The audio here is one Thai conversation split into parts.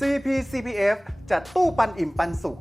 CP CPF จัดตู้ปันอิ่มปันสุข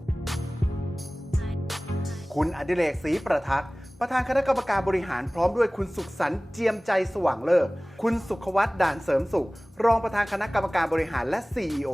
คุณอดิเรกศรีประทักษ์ประธานคณะกรรมการบริหารพร้อมด้วยคุณสุขสันต์เจียมใจสว่างเลิศคุณสุขวัตด่านเสริมสุข รองประธานคณะกรรมการบริหารและ CEO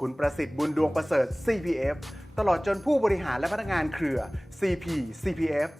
คุณประสิทธิ์บุญดวงประเสริฐ CPF ตลอดจนผู้บริหารและพนักงานเครือ CP CPF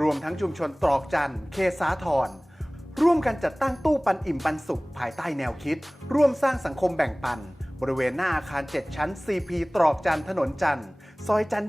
รวมทั้งชุมชนตรอกจันทร์เคสาทรร่วมกันจัดตั้งตู้ปันอิ่มปันสุข ภายใต้แนวคิด ร่วมสร้างสังคมแบ่งปัน บริเวณหน้าอาคาร 7 ชั้น CP ตรอกจันถนนจันซอยจัน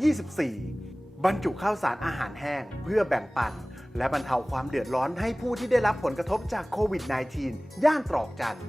24 บรรจุข้าวสารอาหารแห้งเพื่อแบ่งปัน และบรรเทาความเดือดร้อนให้ผู้ที่ได้รับผลกระทบจากโควิด -19 ย่านตรอกจัน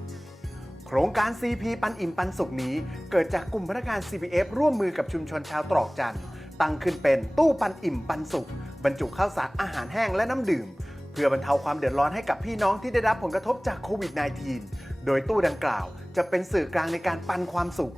โครงการ CP ปันอิ่มปันสุขนี้ เกิดจากกลุ่มพนักงาน CPF ร่วมมือกับชุมชนชาวตรอกจันตั้งขึ้นเป็นตู้ปันอิ่มปันสุข บรรจุข้าวสารอาหารแห้งและน้ำดื่ม เพื่อบรรเทาความเดือดร้อนให้กับพี่น้องที่ได้รับผลกระทบจากโควิด -19 โดยตู้ดังกล่าว จะเป็นสื่อกลางในการปันความสุข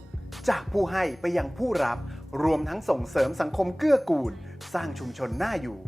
จากผู้ให้ไปยังผู้รับ รวมทั้งส่งเสริมสังคมเกื้อกูล สร้างชุมชนน่าอยู่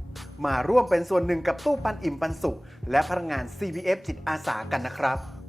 มาร่วมเป็นส่วนหนึ่งกับตู้ปันอิ่มปันสุข และพนักงาน CBF จิตอาสากันนะครับ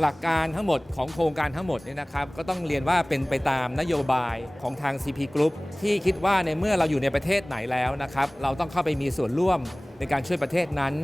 หลักการทั้งหมดของโครงการทั้งหมดเนี่ยนะครับก็ต้องเรียนว่าเป็นไปตามนโยบายของทาง CP Group ที่คิดว่าในเมื่อเราอยู่ในประเทศไหนแล้วนะครับเราต้องเข้าไปมีส่วนร่วมในการช่วยประเทศนั้น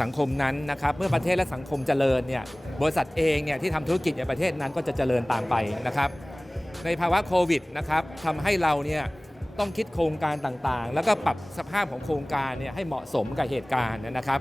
สังคมนั้นนะครับเมื่อประเทศและสังคมเจริญเนี่ยบริษัทเองเนี่ยที่ทำธุรกิจในประเทศนั้นก็จะเจริญตามไปนะครับในภาวะโควิดนะครับทำให้เราเนี่ยต้องคิดโครงการต่างๆ แล้วก็ปรับสภาพของโครงการเนี่ยให้เหมาะสมกับเหตุการณ์นะครับ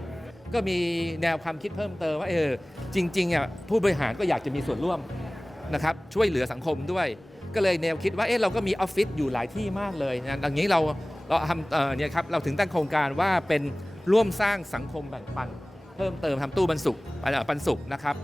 ก็มีแนวความคิดเพิ่มเติมว่าเออจริงๆอะผู้บริหารก็อยากจะมีส่วนร่วมนะครับช่วยเหลือสังคมด้วย ก็เลยแนวคิดว่าเออเราก็มีออฟฟิศอยู่หลายที่มากเลยนะดังนี้เราเราทำเนี่ยครับเราถึงตั้งโครงการว่าเป็นร่วมสร้างสังคมแบ่งปัน เพิ่มเติมทำตู้บรรสุกเอ่อปันสุกนะครับ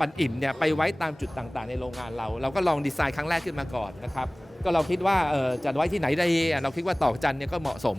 ปันอิ่มเนี่ยไปไว้ตามจุดต่างๆ ในโรงงานเรา เราก็ลองดีไซน์ครั้งแรกขึ้นมาก่อนนะครับก็เราคิดว่าเออจะไว้ที่ไหนได้เราคิดว่าตอกจันเนี่ยก็เหมาะสม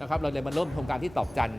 นะครับเราเลยมาเริ่มโครงการที่ตอกจัน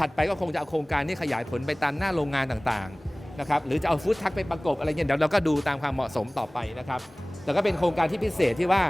ถัดไปก็คงจะเอาโครงการนี้ขยายผลไปตามหน้าโรงงานต่างๆนะครับหรือจะเอาฟู้ดทักไปประกบอะไรเงี้ยเดี๋ยวเราก็ดูตามความเหมาะสมต่อไปนะครับแต่ก็เป็นโครงการที่พิเศษที่ว่า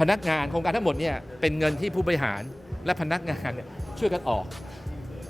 พนักงานโครงการทั้งหมดเนี่ยเป็นเงินที่ผู้บริหารและพนักงานเนี่ยช่วยกันออก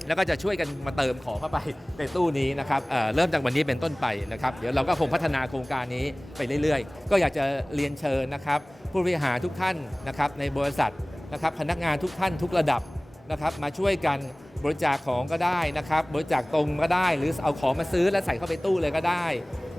แล้วก็จะช่วยกันมาเติมของเข้าไปในตู้นี้นะครับเเริ่มจากวันนี้เป็นต้นไปนะครับ เดี๋ยวเราก็คงพัฒนาโครงการนี้ไปเรื่อยๆ ก็อยากจะเรียนเชิญนะครับ ผู้บริหารทุกท่านนะครับในบริษัทนะครับพนักงานทุกท่านทุกระดับนะครับมาช่วยกัน บริจาคของก็ได้นะครับ บริจาคตรงก็ได้ หรือเอาของมาซื้อแล้วใส่เข้าไปตู้เลยก็ได้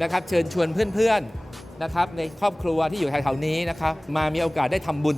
นะครับ เชิญชวนเพื่อนๆนะครับในครอบครัวที่อยู่แถวๆนี้นะครับ มามีโอกาสได้ทำบุญ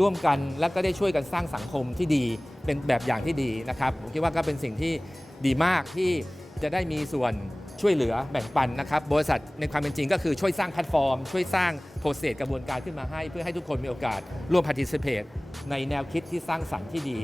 ร่วมกัน แล้วก็ได้ช่วยกันสร้างสังคมที่ดีเป็นแบบอย่างที่ดีนะครับผมคิดว่าก็เป็นสิ่งที่ดีมากที่จะได้มีส่วนช่วยเหลือแบ่งปันนะครับ บริษัทในความเป็นจริงก็คือช่วยสร้างแพลตฟอร์ม ช่วยสร้างโปรเซสกระบวนการขึ้นมาให้ เพื่อให้ทุกคนมีโอกาสร่วม participate ในแนวคิดที่สร้างสรรค์ที่ดี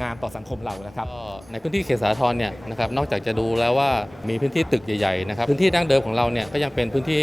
งามต่อสังคมเรานะครับ ก็ในพื้นที่เขตสาทรเนี่ยนะครับนอกจากจะดูแล้วว่ามีพื้นที่ตึกใหญ่ๆนะครับพื้นที่ดั้งเดิมของเราเนี่ยก็ยังเป็นพื้นที่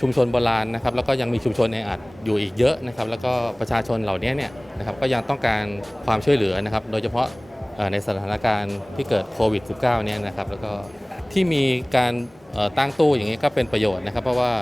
ชุมชนโบราณนะครับแล้วก็ยังมีชุมชนในอัดอยู่อีกเยอะนะครับแล้วก็ประชาชนเหล่านี้เนี่ยนะครับก็ยังต้องการความช่วยเหลือนะครับโดยเฉพาะในสถานการณ์ที่เกิดโควิด -19 เนี่ยนะครับแล้วก็ที่มีการตั้งตู้อย่างนี้ก็เป็นประโยชน์นะครับ เพราะว่า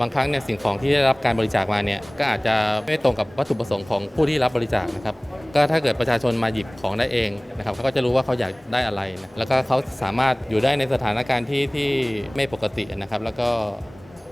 บางครั้งเนี่ยสิ่งของที่ได้รับการบริจาคมาเนี่ยก็อาจจะไม่ตรงกับวัตถุประสงค์ของผู้ที่รับบริจาคนะครับ ก็ถ้าเกิดประชาชนมาหยิบของได้เองนะครับเขาก็จะรู้ว่าเขาอยากได้อะไรนะแล้วก็เขาสามารถอยู่ได้ในสถานการณ์ที่ที่ไม่ปกตินะครับ แล้วก็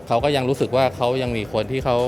เขาก็ยังรู้สึกว่าเขายังมีคนที่เขา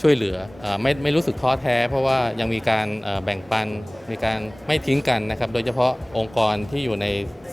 ช่วยเหลืออไม่ไม่รู้สึกท้อแท้ เพราะว่ายังมีการแบ่งปัน มีการไม่ทิ้งกันนะครับ โดยเฉพาะองค์กรที่อยู่ใน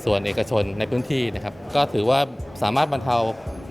ส่วนเอกชนในพื้นที่นะครับ ก็ถือว่าสามารถบรรเทา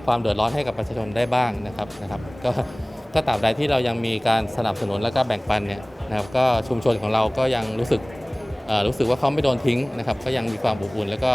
ความเดือดร้อนให้กับประชาชนได้บ้างนะครับนะครับ ก็ก็ตราบใดที่เรายังมีการสนับสนุนและก็แบ่งปันเนี่ย นะครับก็ชุมชนของเราก็ยังรู้สึกรู้สึกว่าเขาไม่โดนทิ้งนะครับก็ยังมีความอบอุ่น แล้วก็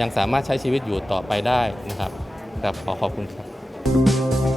ยังสามารถใช้ชีวิตอยู่ต่อไปได้นะครับครับขอขอบคุณครับ